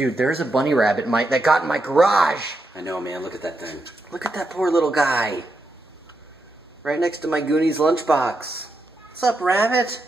Dude, there's a bunny rabbit my, that got in my garage. I know, man. Look at that thing. Look at that poor little guy. Right next to my Goonies lunchbox. What's up, rabbit?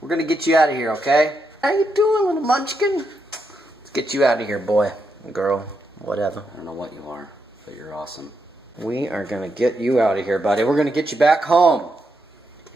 We're gonna get you out of here, okay? How you doing, little munchkin? Let's get you out of here, boy, girl, whatever. I don't know what you are, but you're awesome. We are gonna get you out of here, buddy. We're gonna get you back home.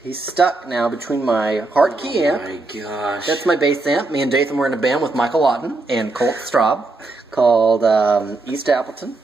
He's stuck now between my Hartke amp. Oh my gosh. That's my bass amp. Me and Dathan were in a band with Michael Lawton and Colt Straub called um, East Appleton.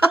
All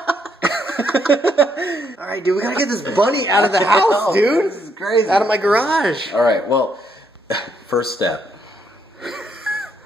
right, dude, we gotta get this bunny out of the house, dude. this is crazy. Out of my garage. All right. Well, first step.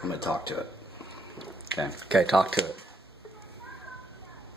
I'm gonna talk to it. Okay. Okay, talk to it.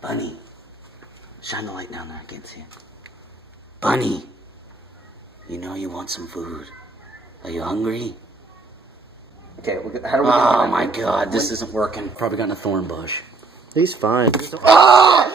Bunny. Shine the light down there. I can't see it. Bunny. You know you want some food. Are you hungry? Okay, how do we? Oh my god, this isn't working. Probably got in a thorn bush. He's fine. Ah, shit!